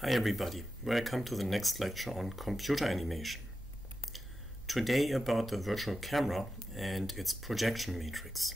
Hi everybody, welcome to the next lecture on computer animation. Today about the virtual camera and its projection matrix.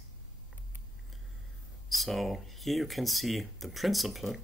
So here you can see the principle.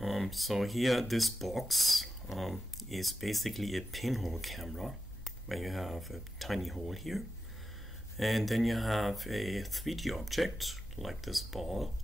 Um, so here this box um, is basically a pinhole camera where you have a tiny hole here and then you have a 3D object like this ball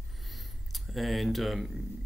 and um,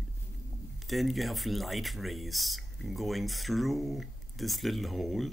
then you have light rays going through this little hole.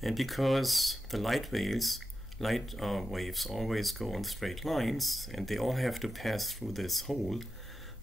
And because the light waves light uh, waves always go on straight lines and they all have to pass through this hole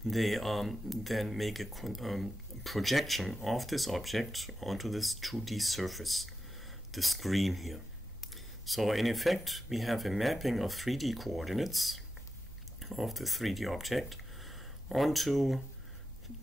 they um, then make a um, projection of this object onto this 2D surface the screen here. So in effect we have a mapping of 3D coordinates of the 3D object onto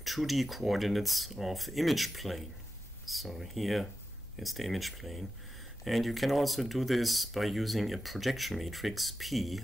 2D coordinates of the image plane. So here is the image plane. And you can also do this by using a projection matrix P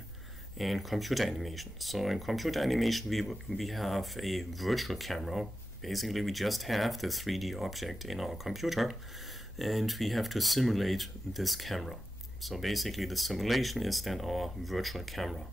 in computer animation. So in computer animation we, we have a virtual camera. Basically we just have the 3D object in our computer and we have to simulate this camera. So basically the simulation is then our virtual camera.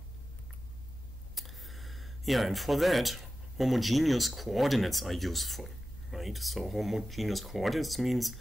Yeah, and for that homogeneous coordinates are useful, right? So homogeneous coordinates means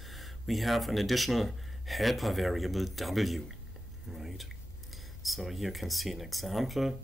we have an additional helper variable w, right? So here you can see an example.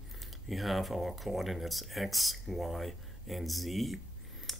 We have our coordinates x, y, and z.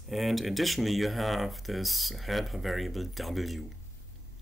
And additionally, you have this helper variable w.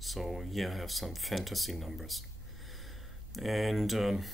So here I have some fantasy numbers. And um,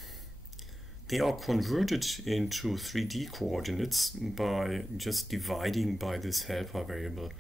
they are converted into 3D coordinates by just dividing by this helper variable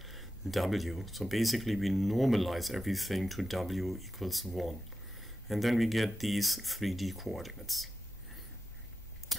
w. So basically we normalize everything to w equals 1. And then we get these 3D coordinates.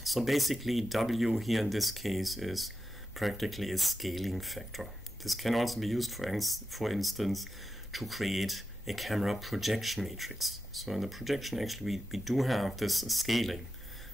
So basically w here in this case is practically a scaling factor. This can also be used for, for instance to create a camera projection matrix. So in the projection actually we, we do have this scaling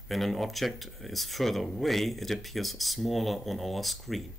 when an object is further away, it appears smaller on our screen.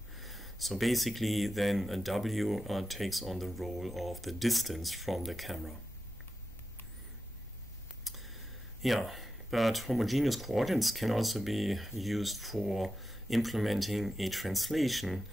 So basically then a W uh, takes on the role of the distance from the camera. Yeah, but homogeneous coordinates can also be used for implementing a translation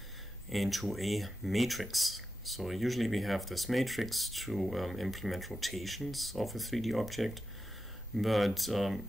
into a matrix. So usually we have this matrix to um, implement rotations of a 3D object but um,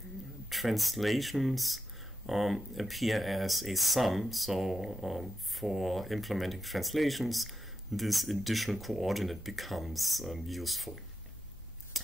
translations um, appear as a sum. So um, for implementing translations, this additional coordinate becomes um, useful.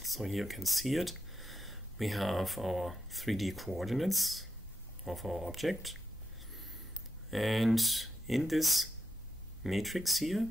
So here you can see it. We have our 3D coordinates of our object. And in this matrix here,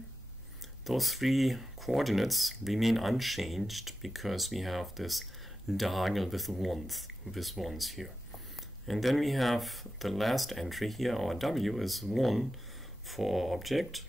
those three coordinates remain unchanged because we have this diagonal with ones, with ones here. And then we have the last entry here, our w is 1 for our object.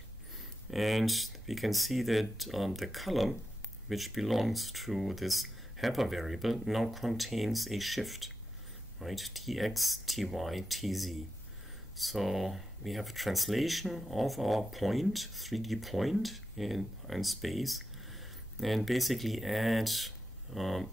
And we can see that um, the column, which belongs to this helper variable, now contains a shift, right? tx, ty, tz. So we have a translation of our point, 3D point in, in space, and basically add um,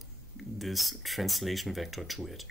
this translation vector to it.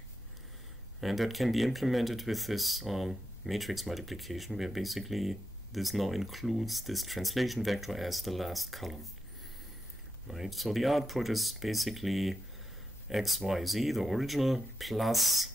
And that can be implemented with this um, matrix multiplication where basically this now includes this translation vector as the last column. Right, so the output is basically x, y, z, the original, plus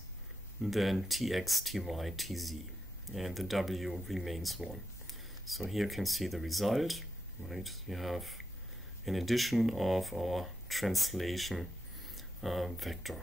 then tx, ty, tz, and the w remains 1. So here you can see the result, right? You have an addition of our translation vector.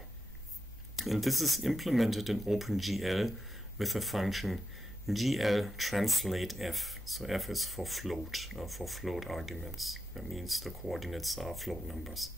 And this is implemented in OpenGL with the function gl translate f. So f is for float, uh, for float arguments. That means the coordinates are float numbers.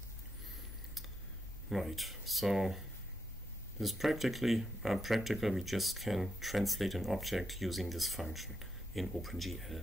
Right, so this is practically uh, practical. We just can translate an object using this function in OpenGL.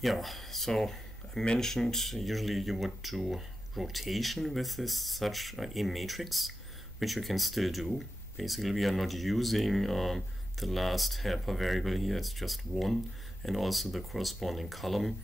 Yeah, so I mentioned usually you would do rotation with this such a matrix, which you can still do. Basically, we are not using um, the last helper variable here, it's just 1 and also the corresponding column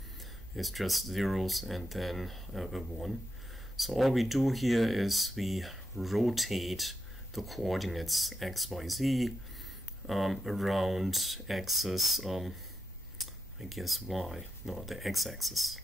is just zeros and then uh, a 1. So all we do here is we rotate the coordinates x, y, z um, around axis, um, I guess y, no, the x-axis.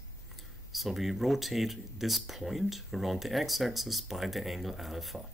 So we rotate this point around the x-axis by the angle alpha.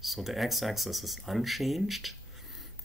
So the x-axis is unchanged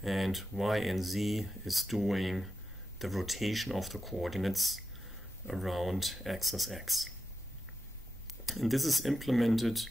and y and z is doing the rotation of the coordinates around axis x. And this is implemented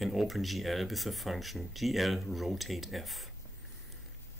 in OpenGL with the function gl rotate f.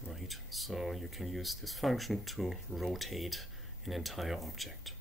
Right, so you can use this function to rotate an entire object.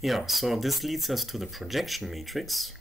Yeah, so this leads us to the projection matrix.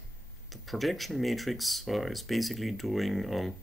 The projection matrix uh, is basically doing um,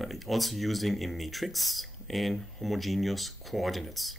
uh, also using a matrix in homogeneous coordinates,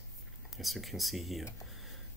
as you can see here.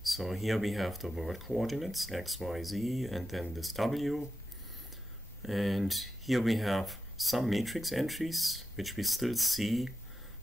So here we have the world coordinates, x, y, z, and then this w. And here we have some matrix entries, which we still see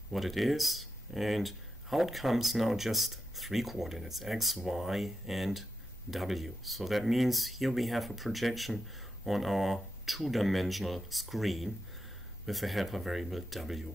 what it is. And out comes now just three coordinates, x, y, and w. So that means here we have a projection on our two-dimensional screen with a helper variable w.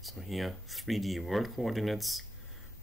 So here 3D world coordinates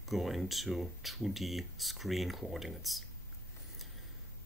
go into 2D screen coordinates.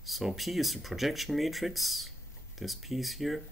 So P is the projection matrix, this piece here.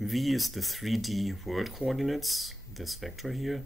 V is the 3D world coordinates, this vector here.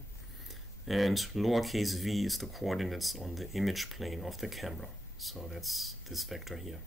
And lowercase v is the coordinates on the image plane of the camera. So that's this vector here.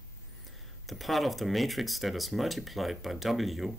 The part of the matrix that is multiplied by w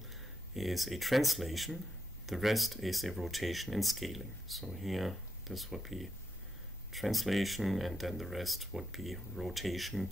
is a translation. The rest is a rotation and scaling. So here this would be translation and then the rest would be rotation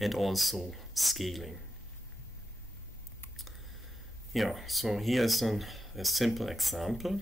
and also scaling. Yeah, so here's an, a simple example.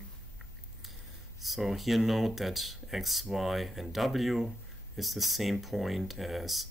So here note that x, y and w is the same point as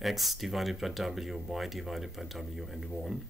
x divided by w, y divided by w and 1.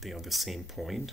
They are the same point.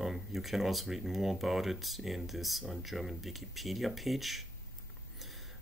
Um, you can also read more about it in this uh, German Wikipedia page.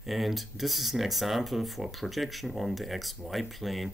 And this is an example for projection on the xy plane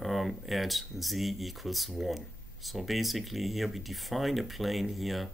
um, at z equals 1. So basically here we define a plane here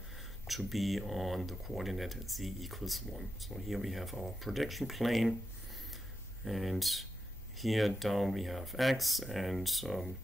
to be on the coordinate z equals 1. So here we have our projection plane and here down we have x and um,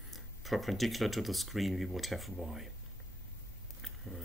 perpendicular to the screen we would have y.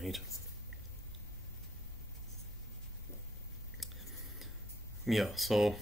Right. Yeah, so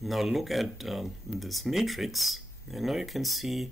now look at um, this matrix and now you can see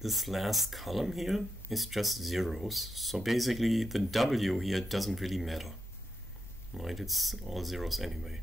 this last column here is just zeros. So basically the W here doesn't really matter. Right, it's all zeros anyway.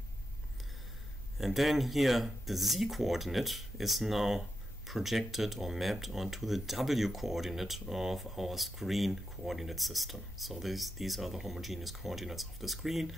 And then here the z coordinate is now projected or mapped onto the w coordinate of our screen coordinate system. So these, these are the homogeneous coordinates of the screen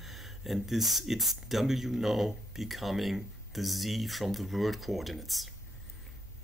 and this it's w now becoming the z from the world coordinates.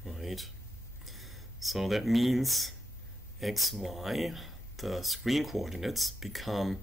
Right. So that means xy, the screen coordinates, become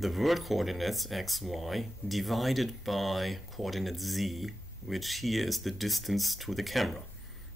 the world coordinates xy divided by coordinate z, which here is the distance to the camera.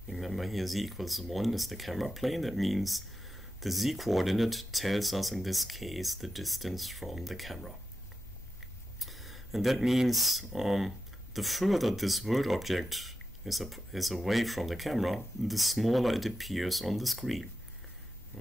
Remember here z equals 1 is the camera plane. That means the z coordinate tells us in this case the distance from the camera. And that means um, the further this world object is, a, is away from the camera, the smaller it appears on the screen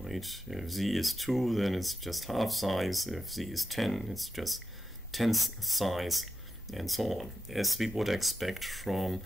right? If z is 2, then it's just half size. If z is 10, it's just tenth size, and so on, as we would expect from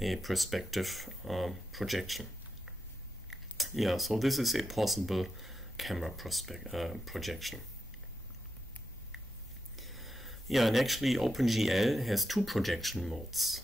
a perspective um, projection. Yeah, so this is a possible camera prospect, uh, projection. Yeah, and actually OpenGL has two projection modes.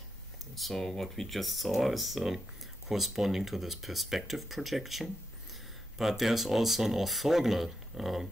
So what we just saw is um, corresponding to this perspective projection but there's also an orthogonal um,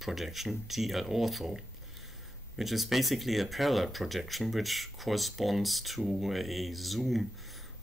projection, GL ortho, which is basically a parallel projection which corresponds to a zoom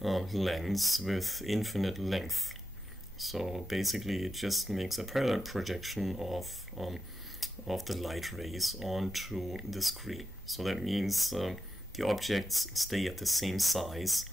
uh, lens with infinite length. So basically it just makes a parallel projection of um, of the light rays onto the screen. So that means uh, the objects stay at the same size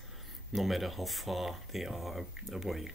no matter how far they are away.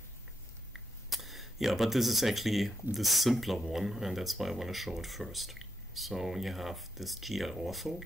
Yeah, but this is actually the simpler one and that's why I want to show it first. So you have this GL ortho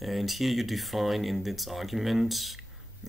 and here you define in its argument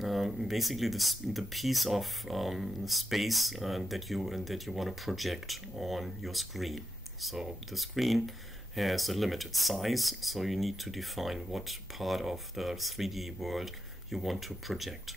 uh, basically this, the piece of um, space uh, that you that you want to project on your screen. So the screen has a limited size, so you need to define what part of the 3D world you want to project.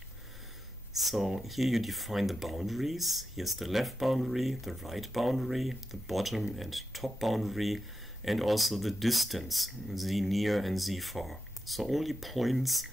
So here you define the boundaries. Here's the left boundary, the right boundary, the bottom and top boundary, and also the distance, z near and z far. So only points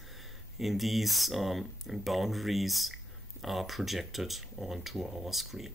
in these um, boundaries are projected onto our screen.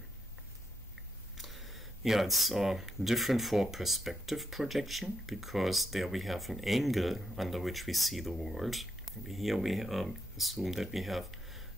Yeah, it's uh, different for perspective projection because there we have an angle under which we see the world. Here we um, assume that we have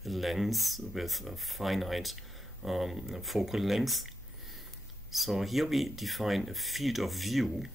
lens with a finite um, focal length. So here we define a field of view.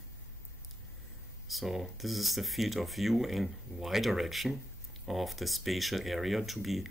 So this is the field of view in y direction of the spatial area to be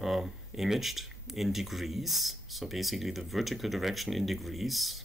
um, imaged in degrees. So basically the vertical direction in degrees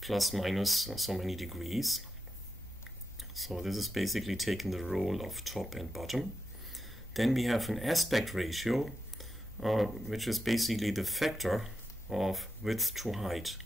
plus minus so many degrees. So this is basically taking the role of top and bottom. Then we have an aspect ratio, uh, which is basically the factor of width to height.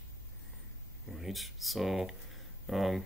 Right. So um,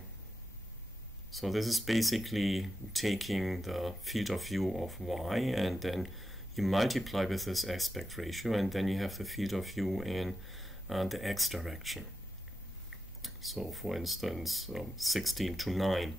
so this is basically taking the field of view of y and then you multiply with this aspect ratio and then you have the field of view in uh, the x direction. So for instance, um, 16 to 9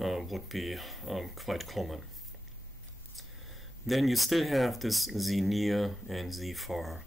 uh, would be um, quite common. Then you still have this z near and z far,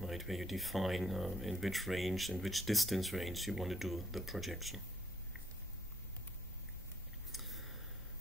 right, where you define uh, in which range, in which distance range you want to do the projection.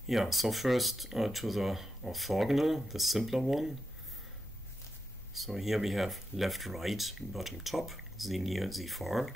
Yeah, so first uh, to the orthogonal, the simpler one. So here we have left, right, bottom, top, z near, z far.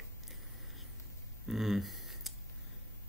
Mm.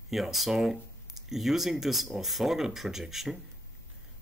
Yeah, so using this orthogonal projection,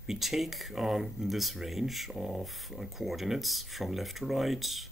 we take um, this range of uh, coordinates from left to right,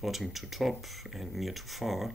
bottom to top, and near to far,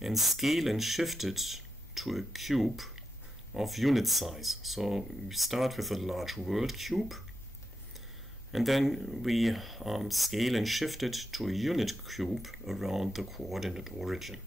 and scale and shift it to a cube of unit size. So we start with a large world cube and then we um, scale and shift it to a unit cube around the coordinate origin.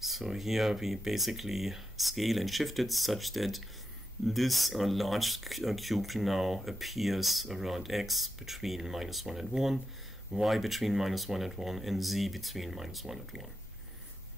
So here we basically scale and shift it such that this uh, large uh, cube now appears around x between minus 1 and 1, y between minus 1 and 1, and z between minus 1 and 1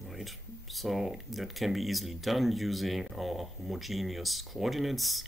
right? So that can be easily done using our homogeneous coordinates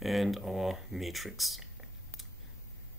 and our matrix.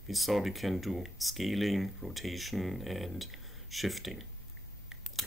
We saw we can do scaling, rotation, and shifting,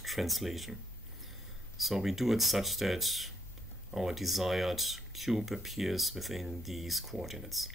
translation. So we do it such that our desired cube appears within these coordinates.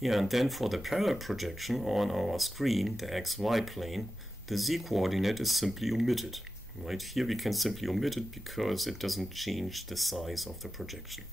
Yeah, and then for the parallel projection on our screen, the xy plane, the z coordinate is simply omitted. Right here we can simply omit it because it doesn't change the size of the projection.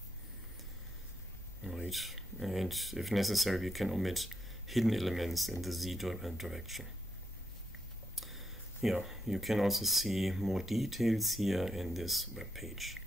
Right, and if necessary we can omit hidden elements in the z uh, direction. Yeah, you can also see more details here in this web page.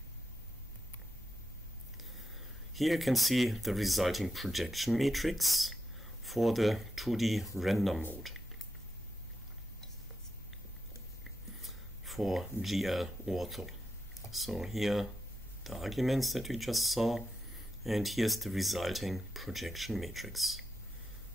Here you can see the resulting projection matrix for the 2D render mode. for GL ortho. So here the arguments that we just saw and here's the resulting projection matrix.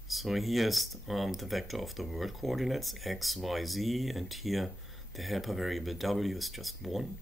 So here's um, the vector of the world coordinates x, y, z and here the helper variable w is just 1.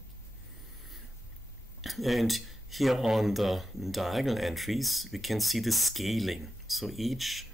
And here on the diagonal entries we can see the scaling. So each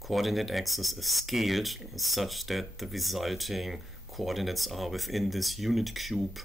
coordinate axis is scaled such that the resulting coordinates are within this unit cube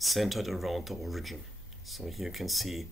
centered around the origin. So here you can see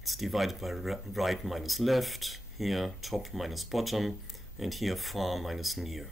it's divided by right minus left, here top minus bottom, and here far minus near.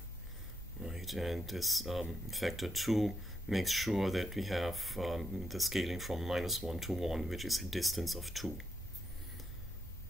Right, and this um, factor 2 makes sure that we have um, the scaling from minus 1 to 1, which is a distance of 2.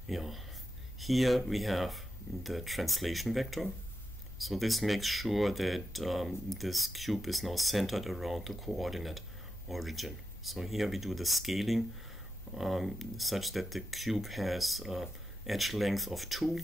Yeah. Here we have the translation vector. So this makes sure that um, this cube is now centered around the coordinate origin. So here we do the scaling um, such that the cube has uh, edge length of 2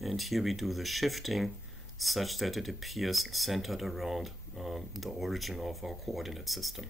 and here we do the shifting such that it appears centered around um, the origin of our coordinate system.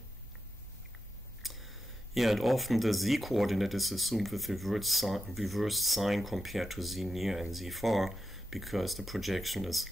Yeah, and often the z coordinate is assumed with reverse sign, reversed sign compared to z near and z far because the projection is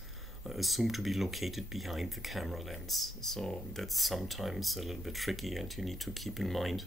uh, assumed to be located behind the camera lens. So that's sometimes a little bit tricky and you need to keep in mind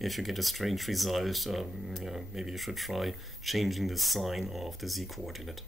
if you get a strange result, um, maybe you should try changing the sign of the z coordinate.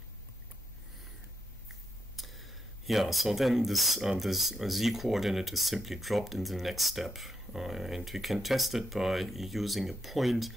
Yeah, so then this, uh, this z coordinate is simply dropped in the next step. Uh, and we can test it by using a point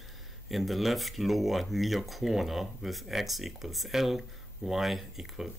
in the left lower near corner with x equals L, y equal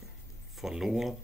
for lower,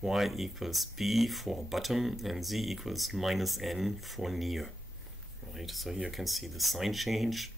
y equals b for bottom, and z equals minus n for near. Right, so here you can see the sign change.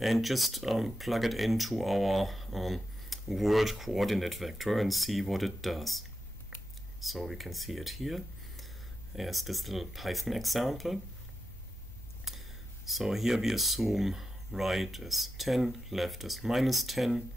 And just um, plug it into our um, world coordinate vector and see what it does. So we can see it here as this little Python example. So here we assume right is 10, left is minus 10.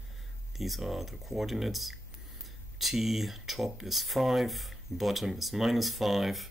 These are the coordinates. T top is 5, bottom is minus 5,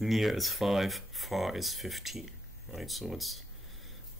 near is 5, far is 15. Right, so it's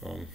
um,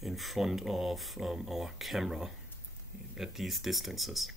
in front of um, our camera at these distances.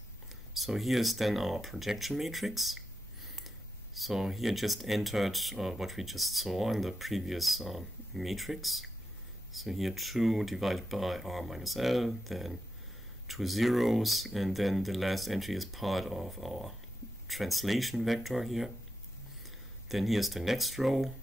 So here's then our projection matrix. So here just entered uh, what we just saw in the previous uh, matrix. So here 2 divided by r minus l, then two zeros, and then the last entry is part of our translation vector here. Then here's the next row.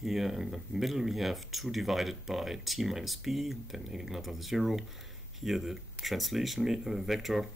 Here in the middle we have 2 divided by t minus b, then another 0. Here the translation uh, vector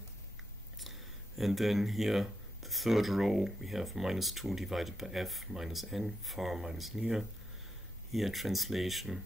and then here, the third row, we have minus 2 divided by f minus n, far minus near. Here, translation.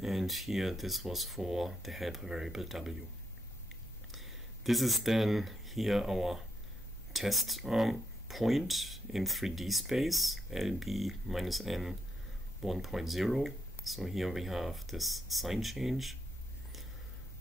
And here, this was for the helper variable w. This is then here our test um, point in 3D space, lb minus n 1.0. So here we have this sign change.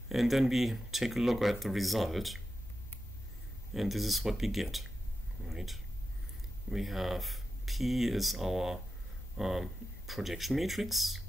And then we take a look at the result and this is what we get right? We have P is our um, projection matrix.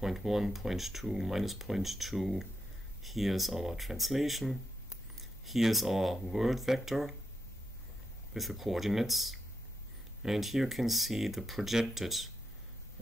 Point 1 point 2 minus point 2 here's our translation. Here's our world vector with the coordinates. And here you can see the projected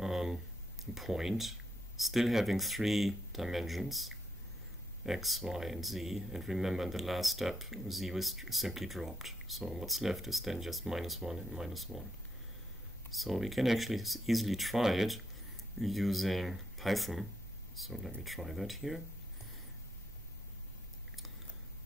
um, point still having three dimensions x, y, and z. And remember in the last step, z was simply dropped. So what's left is then just minus 1 and minus 1. So we can actually easily try it using Python. So let me try that here.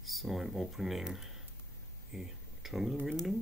So I'm opening a terminal window.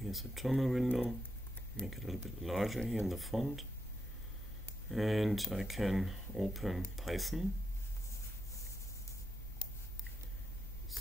Here's a terminal window. Make it a little bit larger here in the font and I can open Python.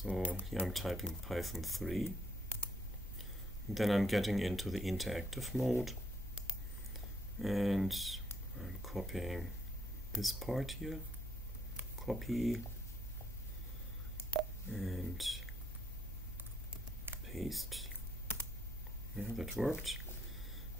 So here I'm typing Python 3. then I'm getting into the interactive mode and I'm copying this part here. Copy and paste. Yeah, that worked.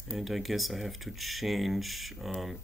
And I guess I have to change um,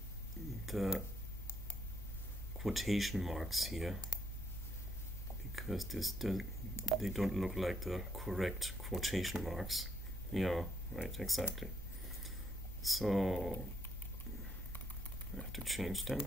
the quotation marks here because this does, they don't look like the correct quotation marks. Yeah, right, exactly. So I have to change them.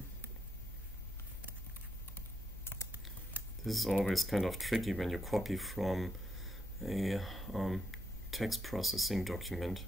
This is always kind of tricky when you copy from a um, text processing document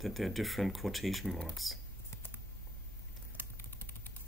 that there are different quotation marks.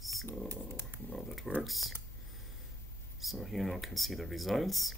So now that works. So here now can see the results.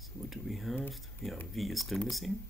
So what do we have? Yeah, V is still missing.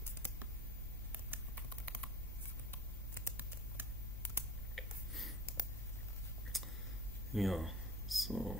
Yeah, so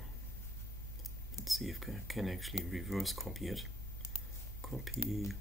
let's see if I can actually reverse copy it. Copy.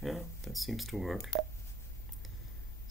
Yeah, that seems to work.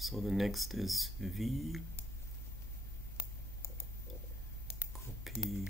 So the next is V. Copy.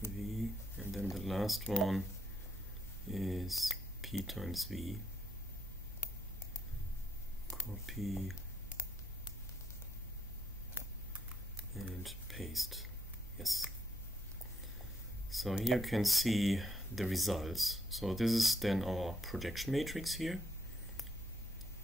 V, and then the last one is P times V. Copy. And paste. Yes. So here you can see the results. So this is then our projection matrix here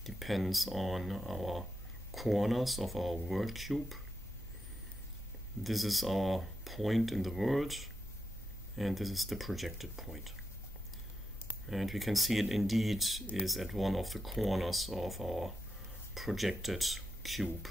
depends on our corners of our world cube this is our point in the world and this is the projected point. and we can see it indeed is at one of the corners of our projected cube.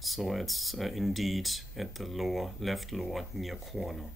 So it's uh, indeed at the lower left lower near corner.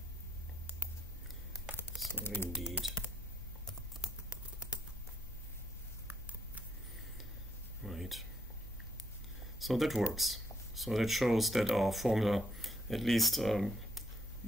So indeed. Right. So that works. So that shows that our formula, at least um,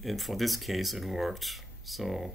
in, for this case, it worked. So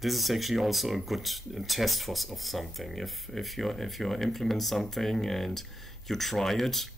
this is actually also a good test for of something. If if you if you implement something and you try it,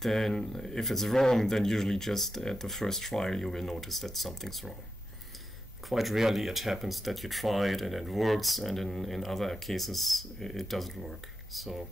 then if it's wrong, then usually just at the first trial you will notice that something's wrong. Quite rarely it happens that you try it and it works, and in, in other cases it doesn't work. So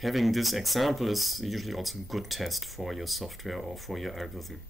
having this example is usually also a good test for your software or for your algorithm.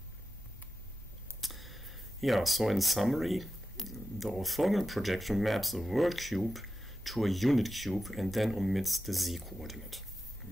Yeah, so in summary, the orthogonal projection maps a world cube to a unit cube and then omits the z coordinate.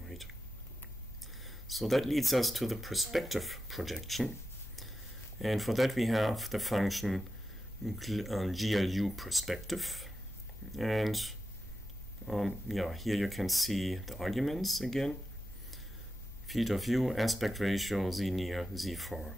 Right. So that leads us to the perspective projection. And for that we have the function GLU uh, perspective. And um, yeah, here you can see the arguments again. Field of view, aspect ratio, z near, z far.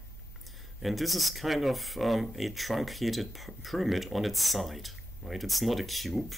And this is kind of um, a truncated pyramid on its side, right? It's not a cube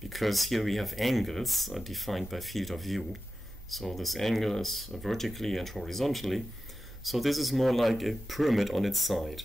because here we have angles uh, defined by field of view. So this angle is vertically and horizontally. So this is more like a pyramid on its side.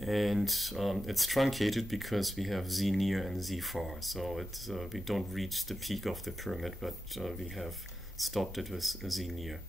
And um, it's truncated because we have z near and z far. So it, uh, we don't reach the peak of the pyramid, but uh, we have stopped it with z near.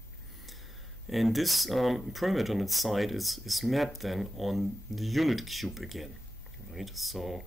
And this um, pyramid on its side is, is mapped then on the unit cube again, right? So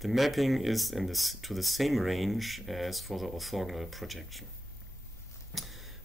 the mapping is in this to the same range as for the orthogonal projection.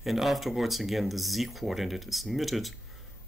And afterwards, again, the z coordinate is emitted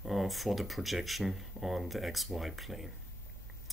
uh, for the projection on the xy plane.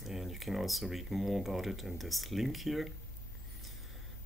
And you can also read more about it in this link here.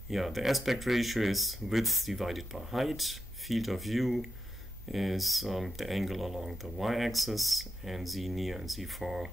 Yeah, the aspect ratio is width divided by height, field of view, is um, the angle along the y-axis and z near and z far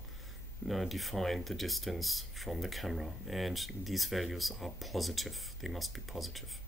uh, define the distance from the camera and these values are positive they must be positive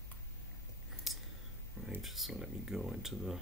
right so let me go into the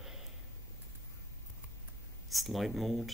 slide mode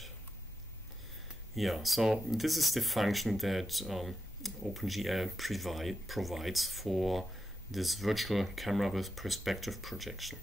yeah so this is the function that um, OpenGL provide, provides for this virtual camera with perspective projection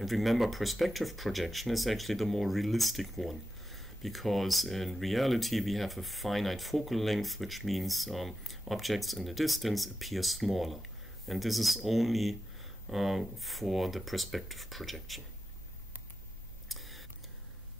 and remember, perspective projection is actually the more realistic one because in reality we have a finite focal length, which means um, objects in the distance appear smaller. And this is only uh, for the perspective projection.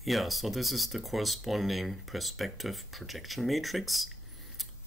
Yeah, so this is the corresponding perspective projection matrix.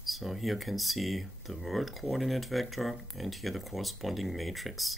So here you can see the world coordinate vector and here the corresponding matrix.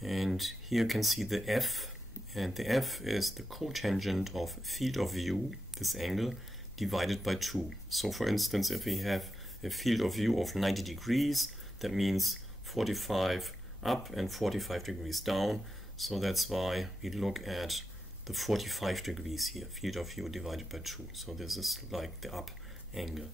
And here you can see the f, and the f is the cotangent of field of view, this angle, divided by 2. So for instance, if we have a field of view of 90 degrees, that means 45 up and 45 degrees down. So that's why we look at the 45 degrees here, field of view divided by 2. So this is like the up angle.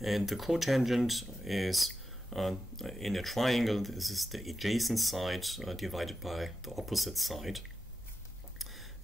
And the cotangent is uh, in a triangle, this is the adjacent side uh, divided by the opposite side.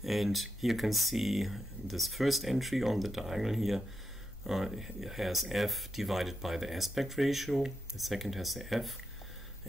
And here you can see this first entry on the diagonal here uh, has f divided by the aspect ratio. The second has the f.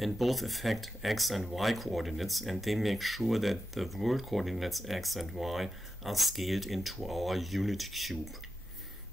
And both affect x and y coordinates and they make sure that the world coordinates x and y are scaled into our unit cube.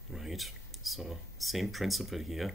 Right? So same principle here.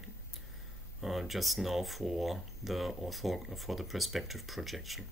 Uh, just now for the ortho for the perspective projection.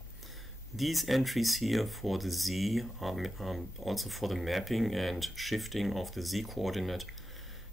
These entries here for the z are um, also for the mapping and shifting of the z coordinate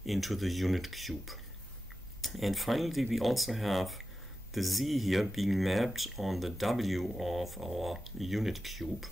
into the unit cube. And finally we also have the z here being mapped on the w of our unit cube.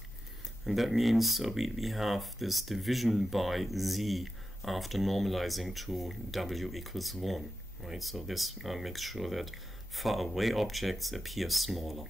And that means uh, we, we have this division by z after normalizing to w equals 1. Right? So this uh, makes sure that far away objects appear smaller.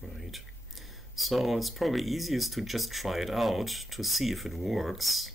Right. So it's probably easiest to just try it out to see if it works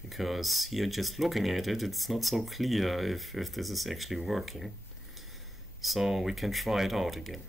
because here just looking at it it's not so clear if, if this is actually working. So we can try it out again.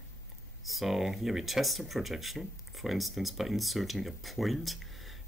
So here we test the projection, for instance by inserting a point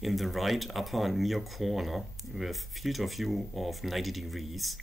in the right upper near corner with field of view of 90 degrees.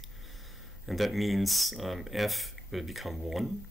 And that means um, f will become 1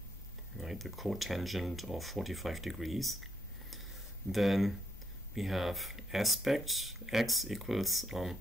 right, the cotangent of 45 degrees. Then we have aspect, x equals um,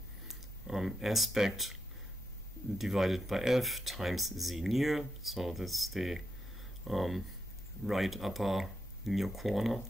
um, aspect divided by f times z near, so this is the um, right upper near corner.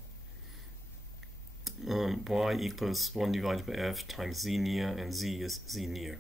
Um, y equals 1 divided by f times z near, and z is z near.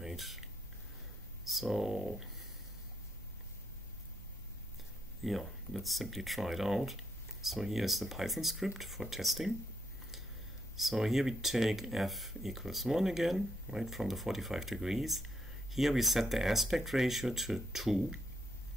Right. So yeah, let's simply try it out. So here's the Python script for testing. So here we take f equals 1 again, right, from the 45 degrees. Here we set the aspect ratio to 2,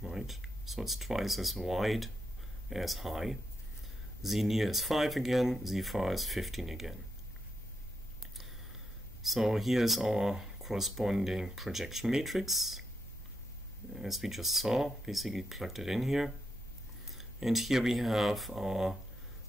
right, so it's twice as wide as high. z near is 5 again, z far is 15 again. So here's our corresponding projection matrix as we just saw, basically plugged it in here. And here we have our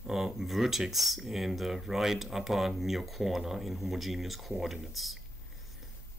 uh, vertex in the right upper near corner in homogeneous coordinates.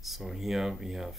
So here we have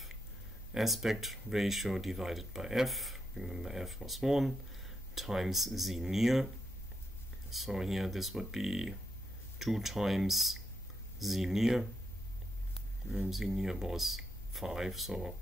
aspect ratio divided by f, remember f was 1, times z near. So here this would be 2 times z near, and z near was 5, so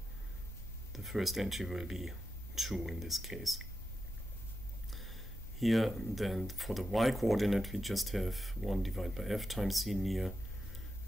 the first entry will be 2 in this case. Here then for the y coordinate we just have 1 divided by f times z near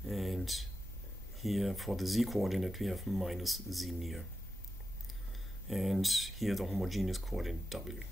and here for the z coordinate we have minus z near and here the homogeneous coordinate w.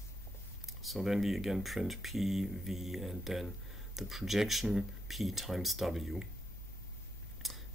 So then we again print p, v and then the projection p times w.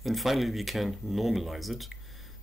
And finally we can normalize it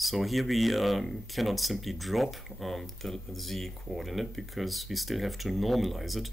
so here we um, cannot simply drop um, the, z coordinate because we still have to normalize it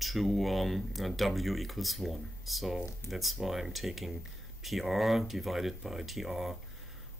to um, w equals 1. So that's why I'm taking pr divided by dr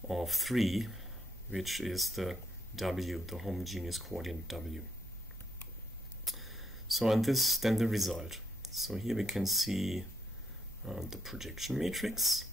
of 3, which is the w, the homogeneous coordinate w. So and this then the result. So here we can see uh, the projection matrix,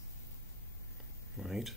right?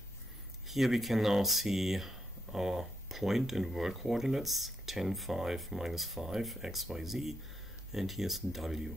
Here we can now see our point and world coordinates 10, 5, minus 5, x, y, z, and here's w.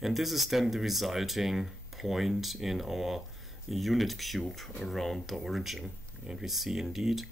And this is then the resulting point in our unit cube around the origin. And we see indeed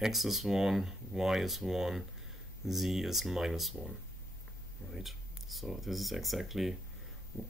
x is 1, y is 1, z is minus 1. Right? So this is exactly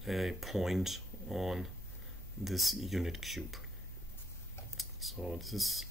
a point on this unit cube. So this is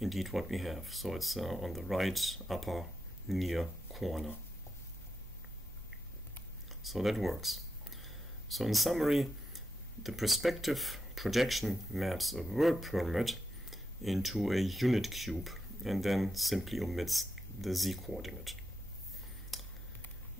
indeed what we have. So it's uh, on the right upper near corner. So that works. So in summary, the perspective projection maps a world pyramid into a unit cube and then simply omits the z coordinate.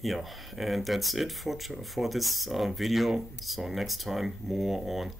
Yeah, and that's it for, for this uh, video. So next time more on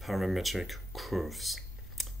parametric curves.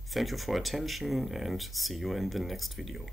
Thank you for attention and see you in the next video.